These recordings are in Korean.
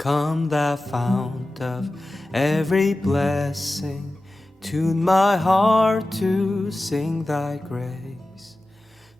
Come, thou fount of every blessing, tune my heart to sing thy grace.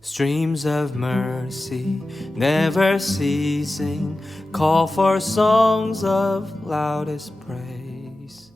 Streams of mercy, never ceasing, call for songs of loudest praise.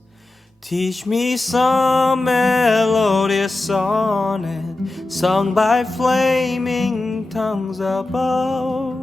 Teach me some melodious sonnet, sung by flaming tongues above.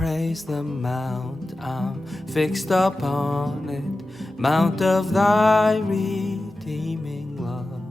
Praise the mount I'm fixed upon it, mount of thy redeeming love.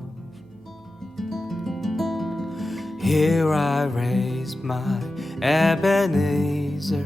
Here I raise my Ebenezer,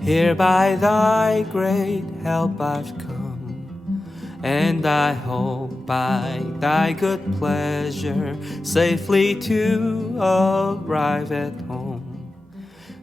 here by thy great help I've come. And I hope by thy good pleasure safely to arrive at home.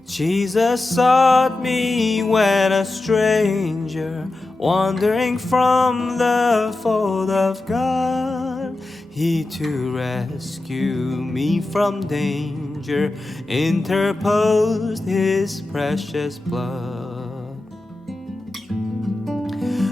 Jesus sought me when a stranger, wandering from the fold of God. He to rescue me from danger interposed his precious blood.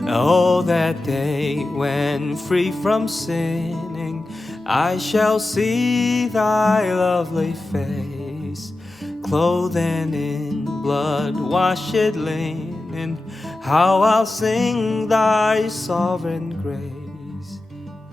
Oh, that day when free from sinning, I shall see thy lovely face, clothed in blood washed linen. How I'll sing thy sovereign grace.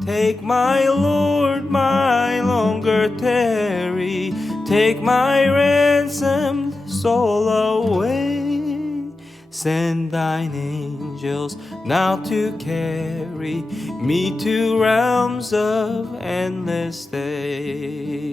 Take my Lord, my longer tarry. Take my ransomed soul away. Send thine angels now to carry me to realms of endless day.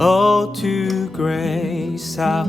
Oh, to grace, how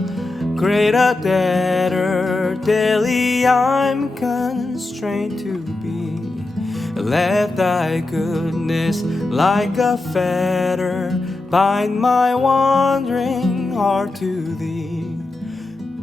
great a debtor daily I'm constrained to be. Let thy goodness like a fetter bind my wandering heart to thee.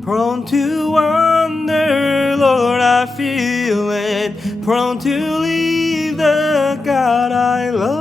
Prone to wander, Lord, I feel it. Prone to leave the God I love.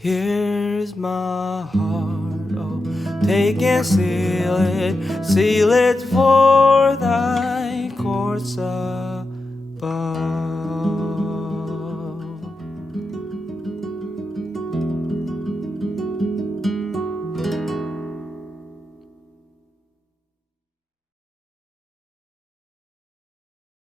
Here's my heart, oh, take and seal it, seal it for thy courts above.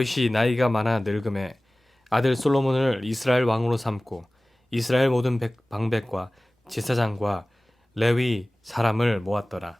다윗이 나이가 많아 늙음에 아들 솔로몬을 이스라엘 왕으로 삼고 이스라엘 모든 백- 방백과 제사장과 레위 사람을 모았더라.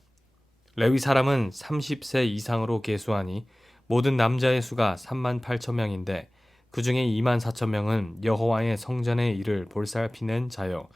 레위 사람은 30세 이상으로 계수하니 모든 남자의 수가 3만 8천 명인데 그 중에 2만 4천 명은 여호와의 성전의 일을 볼살피는 자요.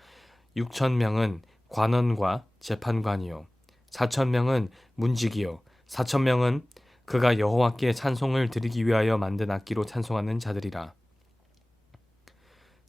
6천 명은 관원과 재판관이요. 4천 명은 문지기요. 4천 명은 그가 여호와께 찬송을 드리기 위하여 만든 악기로 찬송하는 자들이라.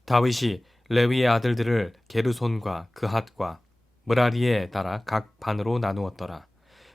다윗이 레위의 아들들을 게르손과 그핫과 무라리에 따라 각 반으로 나누었더라.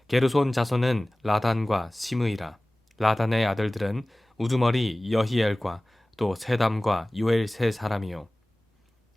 게르손 자손은 라단과 시므이라. 라단의 아들들은 우두머리 여히엘과 또 세담과 요엘 세 사람이요.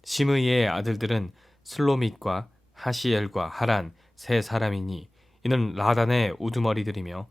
시므이의 아들들은 슬로밋과 하시엘과 하란 세 사람이니 이는 라단의 우두머리들이며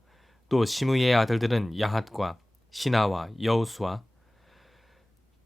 또 시므의 아들들은 야핫과 시나와 여우수와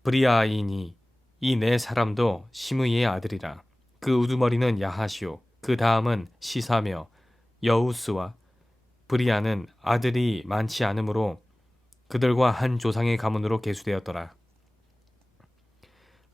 브리아이니 이네 사람도 시므의 아들이라. 그 우두머리는 야하시오 그 다음은 시사며 여우스와 브리아는 아들이 많지 않으므로 그들과 한 조상의 가문으로 계수되었더라.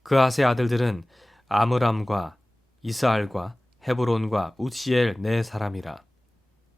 그 아세 아들들은 아므람과 이스알과 헤브론과 우시엘 네 사람이라.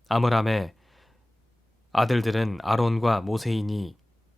아므람의 아들들은 아론과 모세이니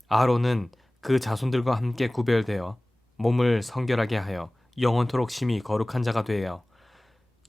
아론은 그 자손들과 함께 구별되어 몸을 성결하게 하여 영원토록 심히 거룩한 자가 되어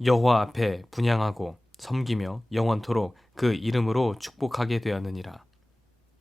여호와 앞에 분양하고 섬기며 영원토록 그 이름으로 축복하게 되었느니라.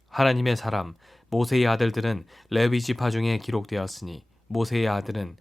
하나님의 사람 모세의 아들들은 레위 지파 중에 기록되었으니 모세의 아들은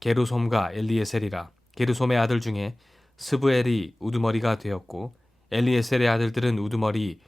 게르솜과 엘리에셀이라. 게르솜의 아들 중에 스브엘이 우두머리가 되었고 엘리에셀의 아들들은 우두머리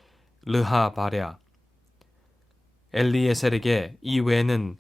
르하 바랴. 엘리에셀에게 이 외에는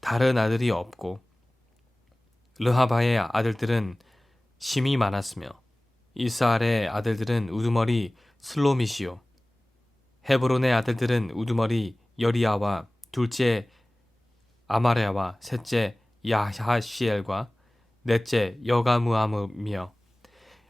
다른 아들이 없고 르하바의 아들들은 심이 많았으며 이스알의 아들들은 우두머리 슬로미시오 헤브론의 아들들은 우두머리 여리야와 둘째 아마레와 셋째 야하시엘과 넷째 여가무아므며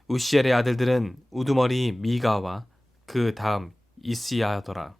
우시엘의 아들들은 우두머리 미가와 그 다음 이스야더라.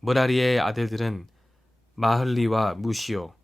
무라리의 아들들은 마흘리와 무시오.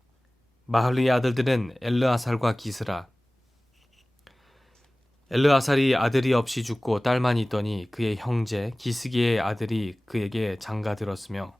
마흘리의 아들들은 엘르아살과 기스라. 엘르아살이 아들이 없이 죽고 딸만 있더니 그의 형제 기스기의 아들이 그에게 장가들었으며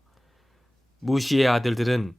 무시의 아들들은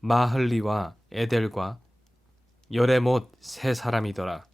마흘리와 에델과 여레못 세 사람이더라.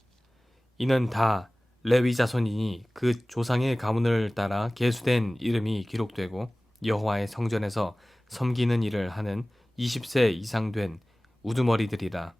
이는 다 레위 자손이니 그 조상의 가문을 따라 계수된 이름이 기록되고 여호와의 성전에서 섬기는 일을 하는 20세 이상 된 우두머리들이라.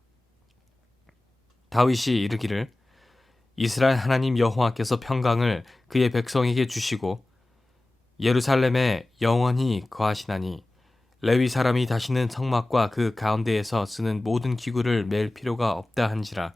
다윗이 이르기를 이스라엘 하나님 여호와께서 평강을 그의 백성에게 주시고 예루살렘에 영원히 거하시나니 레위 사람이 다시는 성막과 그 가운데에서 쓰는 모든 기구를 맬 필요가 없다 한지라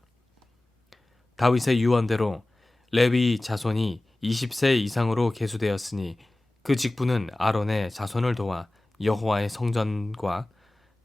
다윗의 유언대로 레위 자손이 20세 이상으로 계수되었으니 그 직분은 아론의 자손을 도와 여호와의 성전과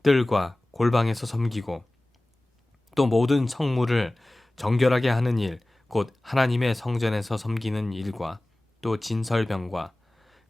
뜰과 골방에서 섬기고 또 모든 성물을 정결하게 하는 일, 곧 하나님의 성전에서 섬기는 일과 또 진설병과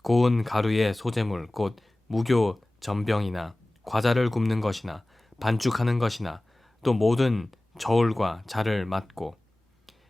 고운 가루의 소재물, 곧 무교 전병이나 과자를 굽는 것이나 반죽하는 것이나 또 모든 저울과 자를 맡고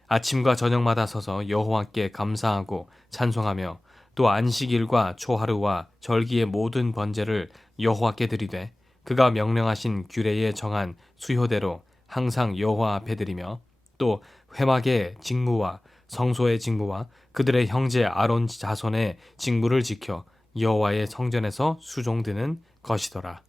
아침과 저녁마다 서서 여호와께 감사하고 찬송하며 또 안식일과 초하루와 절기의 모든 번제를 여호와께 드리되 그가 명령하신 규례에 정한 수효대로 항상 여호와 앞에 드리며 또 회막의 직무와 성소의 직무와 그들의 형제 아론 자손의 직무를 지켜 여호와의 성전에서 수종드는 것이더라.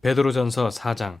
베드로전서 4장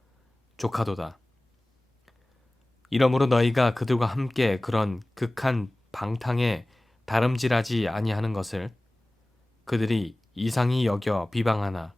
조카도다. 이러므로 너희가 그들과 함께 그런 극한 방탕에 다름질하지 아니하는 것을 그들이 이상히 여겨 비방하나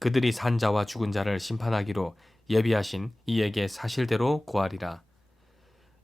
그들이 산 자와 죽은 자를 심판하기로 예비하신 이에게 사실대로 고하리라.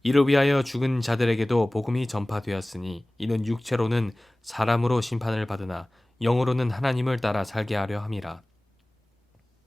이를 위하여 죽은 자들에게도 복음이 전파되었으니 이는 육체로는 사람으로 심판을 받으나 영으로는 하나님을 따라 살게 하려 함이라.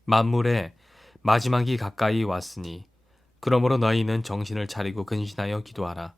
만물의 마지막이 가까이 왔으니 그러므로 너희는 정신을 차리고 근신하여 기도하라.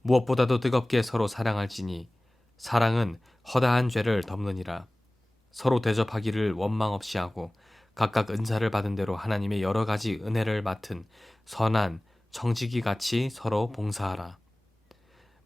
무엇보다도 뜨겁게 서로 사랑할지니 사랑은 허다한 죄를 덮느니라. 서로 대접하기를 원망 없이 하고 각각 은사를 받은 대로 하나님의 여러 가지 은혜를 맡은 선한 청지기 같이 서로 봉사하라.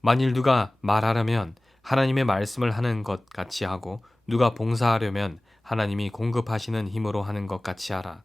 만일 누가 말하려면 하나님의 말씀을 하는 것 같이 하고 누가 봉사하려면 하나님이 공급하시는 힘으로 하는 것 같이 하라.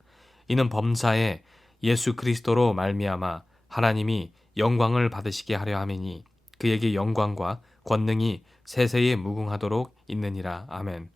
이는 범사에 예수 그리스도로 말미암아 하나님이 영광을 받으시게 하려 함이니 그에게 영광과 권능이 세세에 무궁하도록 있느니라. 아멘.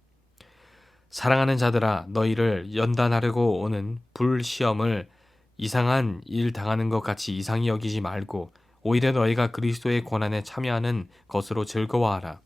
사랑하는 자들아 너희를 연단하려고 오는 불시험을 이상한 일 당하는 것 같이 이상히 여기지 말고 오히려 너희가 그리스도의 고난에 참여하는 것으로 즐거워하라.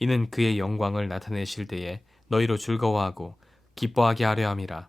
이는 그의 영광을 나타내실 때에 너희로 즐거워하고 기뻐하게 하려 함이라.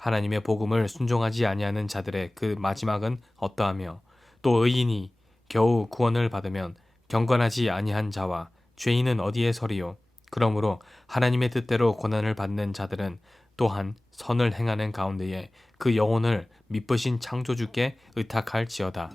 하나님의 복음을 순종하지 아니하는 자들의 그 마지막은 어떠하며 또 의인이 겨우 구원을 받으면 경건하지 아니한 자와 죄인은 어디에 서리요 그러므로 하나님의 뜻대로 고난을 받는 자들은 또한 선을 행하는 가운데에 그 영혼을 미쁘신 창조주께 의탁할지어다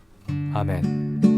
아멘.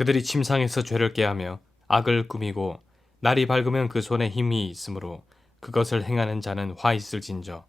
그들이 침상에서 죄를 깨하며 악을 꾸미고 날이 밝으면 그 손에 힘이 있으므로 그것을 행하는 자는 화 있을진저.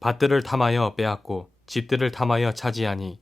밭들을 탐하여 빼앗고 집들을 탐하여 차지하니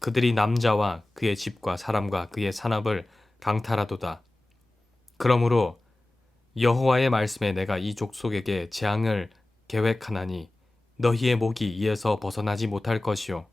그들이 남자와 그의 집과 사람과 그의 산업을 강탈하도다. 그러므로 여호와의 말씀에 내가 이 족속에게 재앙을 계획하나니 너희의 목이 이에서 벗어나지 못할 것이요.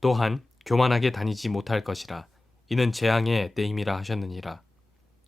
또한 교만하게 다니지 못할 것이라 이는 재앙의 때임이라 하셨느니라.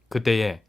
그때에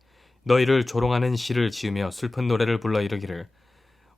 너희를 조롱하는 시를 지으며 슬픈 노래를 불러 이르기를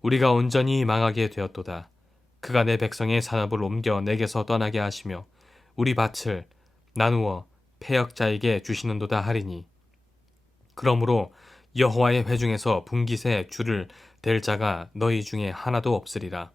우리가 온전히 망하게 되었도다. 그가 내 백성의 산업을 옮겨 내게서 떠나게 하시며 우리 밭을 나누어 패역자에게 주시는도다 하리니 그러므로 여호와의 회중에서 분깃에 줄을 댈 자가 너희 중에 하나도 없으리라.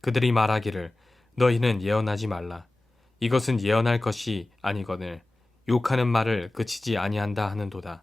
그들이 말하기를 너희는 예언하지 말라. 이것은 예언할 것이 아니거늘 욕하는 말을 그치지 아니한다 하는도다.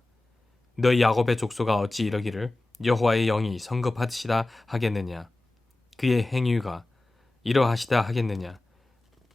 너희 야곱의 족소가 어찌 이러기를 여호와의 영이 성급하시다 하겠느냐? 그의 행위가 이러하시다 하겠느냐?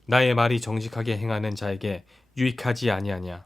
나의 말이 정직하게 행하는 자에게 유익하지 아니하냐?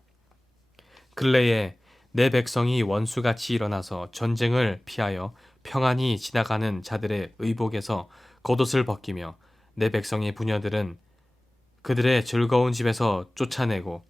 근래에 내 백성이 원수같이 일어나서 전쟁을 피하여 평안히 지나가는 자들의 의복에서 겉옷을 벗기며 내 백성의 부녀들은 그들의 즐거운 집에서 쫓아내고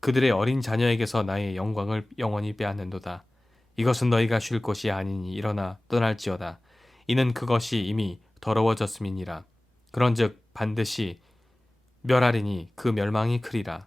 그들의 어린 자녀에게서 나의 영광을 영원히 빼앗는도다. 이것은 너희가 쉴 곳이 아니니 일어나 떠날지어다. 이는 그것이 이미 더러워졌음이니라. 그런즉 반드시 멸하리니 그 멸망이 크리라.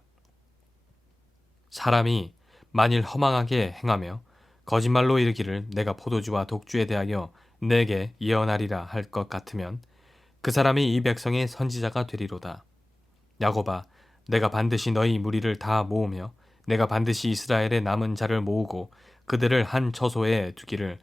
사람이 만일 허망하게 행하며 거짓말로 이르기를 내가 포도주와 독주에 대하여 내게 예언하리라 할 것 같으면 그 사람이 이 백성의 선지자가 되리로다. 야곱아, 내가 반드시 너희 무리를 다 모으며 내가 반드시 이스라엘의 남은 자를 모으고 그들을 한 처소에 두기를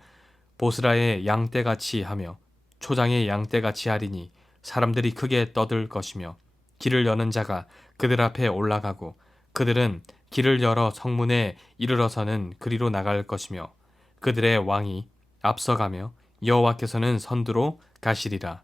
보스라의 양떼같이 하며 초장의 양떼같이 하리니 사람들이 크게 떠들 것이며 길을 여는 자가 그들 앞에 올라가고 그들은 길을 열어 성문에 이르러서는 그리로 나갈 것이며 그들의 왕이 앞서가며 여호와께서는 선두로 가시리라.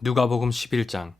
누가복음 11장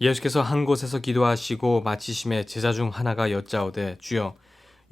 예수께서 한 곳에서 기도하시고 마치심에 제자 중 하나가 여짜오되 주여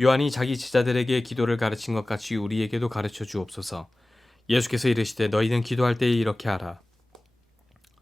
요한이 자기 제자들에게 기도를 가르친 것 같이 우리에게도 가르쳐 주옵소서. 예수께서 이르시되 너희는 기도할 때에 이렇게 하라.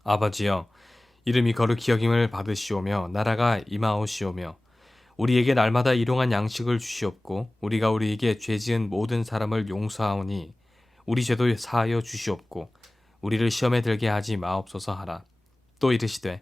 아버지여 이름이 거룩히 여김을 받으시오며 나라가 임하오시오며 우리에게 날마다 일용한 양식을 주시옵고 우리가 우리에게 죄 지은 모든 사람을 용서하오니 우리 죄도 사하여 주시옵고 우리를 시험에 들게 하지 마옵소서 하라. 또 이르시되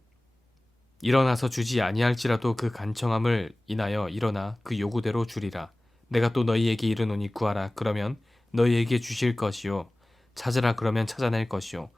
일어나서 주지 아니할지라도 그 간청함을 인하여 일어나 그 요구대로 주리라. 내가 또 너희에게 이르노니 구하라. 그러면 너희에게 주실 것이요. 찾으라. 그러면 찾아낼 것이요.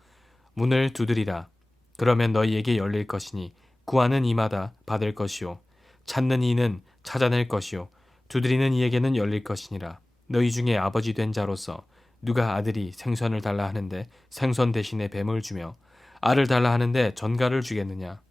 문을 두드리라. 그러면 너희에게 열릴 것이니 구하는 이마다 받을 것이요. 찾는 이는 찾아낼 것이요. 두드리는 이에게는 열릴 것이니라. 너희 중에 아버지 된 자로서 누가 아들이 생선을 달라 하는데 생선 대신에 뱀을 주며 알을 달라 하는데 전갈을 주겠느냐?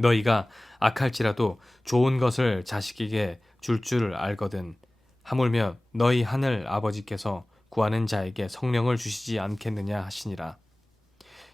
너희가 악할지라도 좋은 것을 자식에게 줄 줄 알거든. 하물며 너희 하늘 아버지께서 구하는 자에게 성령을 주시지 않겠느냐 하시니라.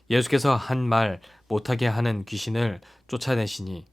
예수께서 한 말 못하게 하는 귀신을 쫓아내시니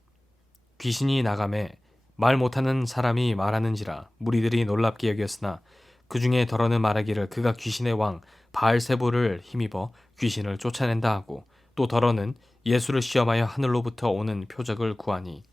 귀신이 나감에 말 못하는 사람이 말하는지라 무리들이 놀랍게 여겼으나 그 중에 더러는 말하기를 그가 귀신의 왕 바알세부를 힘입어 귀신을 쫓아낸다 하고 또 더러는 예수를 시험하여 하늘로부터 오는 표적을 구하니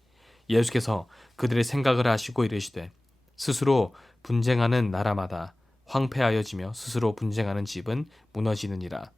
예수께서 그들의 생각을 아시고 이르시되 스스로 분쟁하는 나라마다 황폐하여지며 스스로 분쟁하는 집은 무너지느니라.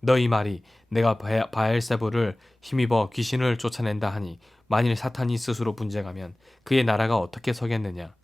너희 말이 내가 바- 바알세부를 힘입어 귀신을 쫓아낸다 하니 만일 사탄이 스스로 분쟁하면 그의 나라가 어떻게 서겠느냐?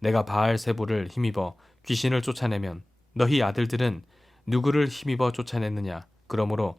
내가 바알세부를 힘입어 귀신을 쫓아내면 너희 아들들은 누구를 힘입어 쫓아냈느냐? 그러므로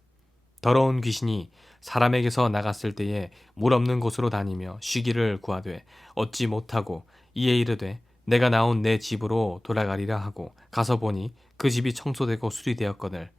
더러운 귀신이 사람에게서 나갔을 때에 물 없는 곳으로 다니며 쉬기를 구하되 얻지 못하고 이에 이르되 내가 나온 내 집으로 돌아가리라 하고 가서 보니 그 집이 청소되고 수리되었거늘.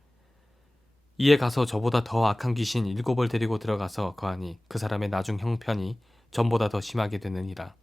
이에 가서 저보다 더 악한 귀신 일곱을 데리고 들어가서 거하니 그 사람의 나중 형편이 전보다 더 심하게 되느니라.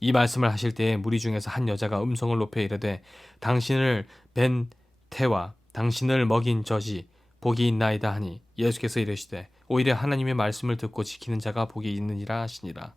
이 말씀을 하실 때에 무리 중에서 한 여자가 음성을 높여 이르되 당신을 뵌 태와 당신을 먹인 젖이 복이 있나이다 하니 예수께서 이르시되 오히려 하나님의 말씀을 듣고 지키는 자가 복이 있느니라 하시니라.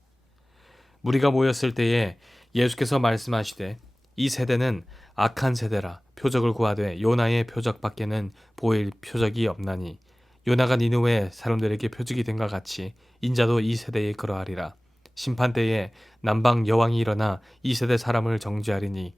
무리가 모였을 때에 예수께서 말씀하시되 이 세대는 악한 세대라 표적을 구하되 요나의 표적밖에는 보일 표적이 없나니 요나가 니누의 사람들에게 표적이 된과 같이 인자도 이 세대에 그러하리라. 심판 때에 남방 여왕이 일어나 이 세대 사람을 정죄하리니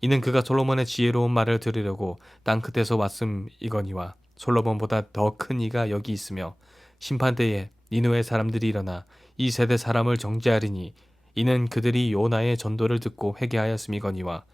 이는 그가 솔로몬의 지혜로운 말을 들으려고 땅 끝에서 왔음 이거니와 솔로몬보다 더 큰 이가 여기 있으며 심판 때에 니누의 사람들이 일어나 이 세대 사람을 정죄하리니 이는 그들이 요나의 전도를 듣고 회개하였음이거니와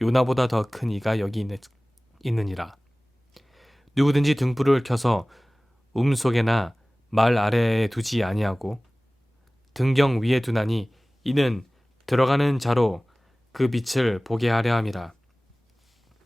요나보다 더 큰 이가 여기 있느, 있느니라. 누구든지 등불을 켜서 음 속에나 말 아래에 두지 아니하고 등경 위에 두나니 이는 들어가는 자로 그 빛을 보게 하려 함이라.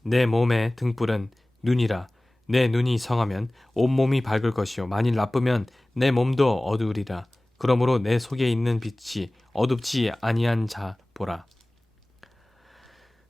내 몸의 등불은 눈이라 내 눈이 성하면 온몸이 밝을 것이요. 만일 나쁘면 내 몸도 어두우리라. 그러므로 내 속에 있는 빛이 어둡지 아니한 자 보라.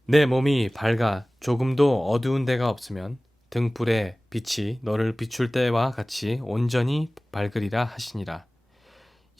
내 몸이 밝아 조금도 어두운 데가 없으면 등불의 빛이 너를 비출 때와 같이 온전히 밝으리라 하시니라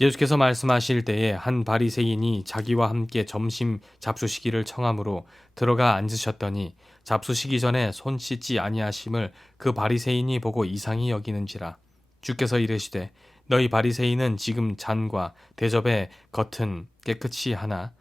예수께서 말씀하실 때에 한 바리새인이 자기와 함께 점심 잡수시기를 청함으로 들어가 앉으셨더니 잡수시기 전에 손 씻지 아니하심을 그 바리새인이 보고 이상히 여기는지라. 주께서 이르시되 너희 바리새인은 지금 잔과 대접의 겉은 깨끗이 하나?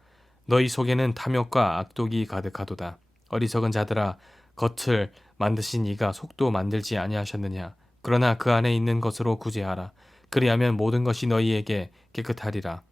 너희 속에는 탐욕과 악독이 가득하도다. 어리석은 자들아 겉을 만드신 이가 속도 만들지 아니하셨느냐? 그러나 그 안에 있는 것으로 구제하라 그리하면 모든 것이 너희에게 깨끗하리라.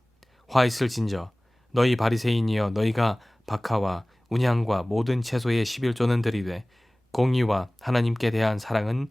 화 있을 진저 너희 바리새인이여 너희가 박하와 운향과 모든 채소의 11조는 들이되 공의와 하나님께 대한 사랑은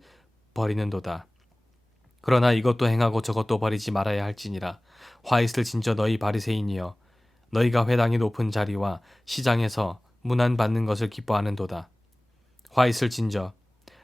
버리는도다. 그러나 이것도 행하고 저것도 버리지 말아야 할지니라. 화 있을 진저 너희 바리새인이여 너희가 회당의 높은 자리와 시장에서 문안 받는 것을 기뻐하는도다. 화 있을 진저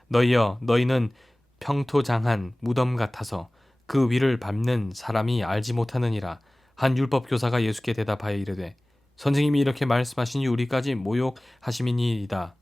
너희여 너희는 평토장한 무덤 같아서 그 위를 밟는 사람이 알지 못하느니라. 한 율법 교사가 예수께 대답하여 이르되 선생님이 이렇게 말씀하시니 우리까지 모욕하심이니이다.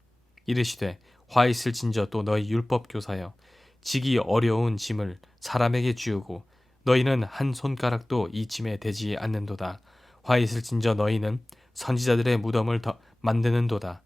이르시되 화 있을진저 또 너희 율법 교사여 지기 어려운 짐을 사람에게 지우고 너희는 한 손가락도 이 짐에 대지 않는도다. 화 있을진저 너희는 선지자들의 무덤을 더 만드는도다.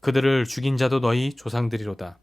그들을 죽인 자도 너희 조상들이로다.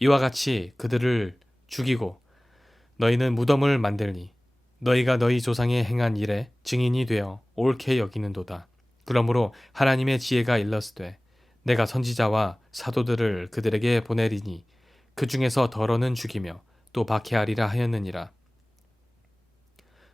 이와 같이 그들을 죽이고 너희는 무덤을 만들니 너희가 너희 조상의 행한 일에 증인이 되어 옳게 여기는도다. 그러므로 하나님의 지혜가 일렀으되 내가 선지자와 사도들을 그들에게 보내리니 그 중에서 더러는 죽이며 또 박해하리라 하였느니라.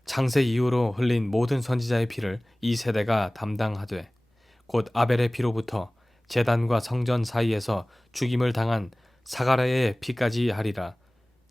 창세 이후로 흘린 모든 선지자의 피를 이 세대가 담당하되 곧 아벨의 피로부터 제단과 성전 사이에서 죽임을 당한 사가랴의 피까지 하리라.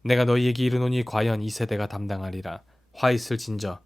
내가 너희에게 이르노니 과연 이 세대가 담당하리라. 화 있을 진저.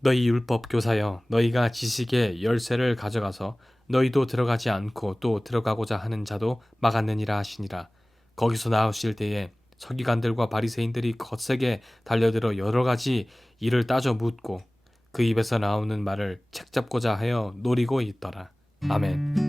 너희 율법 교사여 너희가 지식의 열쇠를 가져가서 너희도 들어가지 않고 또 들어가고자 하는 자도 막았느니라 하시니라. 거기서 나오실 때에 서기관들과 바리새인들이 거세게 달려들어 여러 가지 일을 따져 묻고 그 입에서 나오는 말을 책잡고자 하여 노리고 있더라. 아멘.